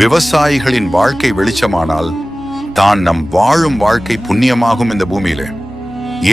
விவசாயிகளின் வாழ்க்கை வெளிச்சமானால் தான் நம் வாழும் வாழ்க்கை புண்ணியமாகும் இந்த பூமியிலே.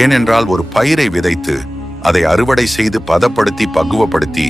ஏனென்றால் ஒரு பயிரை விதைத்து அதை அறுவடை செய்து பதப்படுத்தி பக்குவப்படுத்தி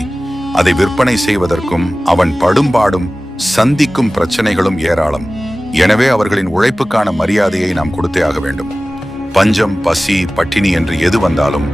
அதை விற்பனை செய்வதற்கும் அவன் படும்பாடும் சந்திக்கும் பிரச்சனைகளும் ஏராளம். எனவே அவர்களின் உழைப்புக்கான மரியாதையை நாம் கொடுத்தே ஆக வேண்டும். பஞ்சம் பசி பட்டினி என்று எது வந்தாலும்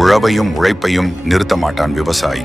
உழவையும் உழைப்பையும் நிறுத்த மாட்டான் விவசாயி.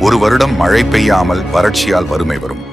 ஒரு வருடம் மழை பெய்யாமல் வறட்சியால் வறுமை வரும்.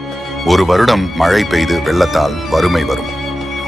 ஒரு வருடம் மழை பெய்து வெள்ளத்தால் வறுமை வரும்.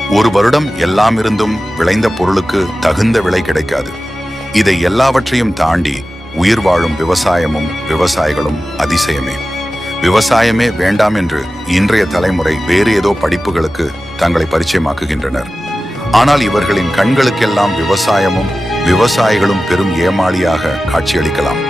ஒரு வருடம் எல்லாம் இருந்தும் விளைந்த பொருளுக்கு தகுந்த விலை கிடைக்காது. இதை எல்லாவற்றையும் தாண்டி உயிர் வாழும் விவசாயமும் விவசாயிகளும் அதிசயமே. விவசாயமே வேண்டாம் என்று இன்றைய தலைமுறை வேறு ஏதோ படிப்புகளுக்கு தங்களை பரிச்சயமாக்குகின்றனர். ஆனால் இவர்களின் கண்களுக்கெல்லாம் விவசாயமும் விவசாயிகளும் பெரும் ஏமாளியாக காட்சியளிக்கலாம்.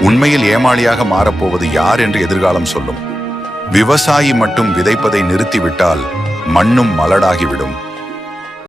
உண்மையில் ஏமாளியாக மாறப்போவது யார் என்று எதிர்காலம் சொல்லும். விவசாயி மட்டும் விதைப்பதை நிறுத்திவிட்டால் மண்ணும் மலடாகிவிடும்.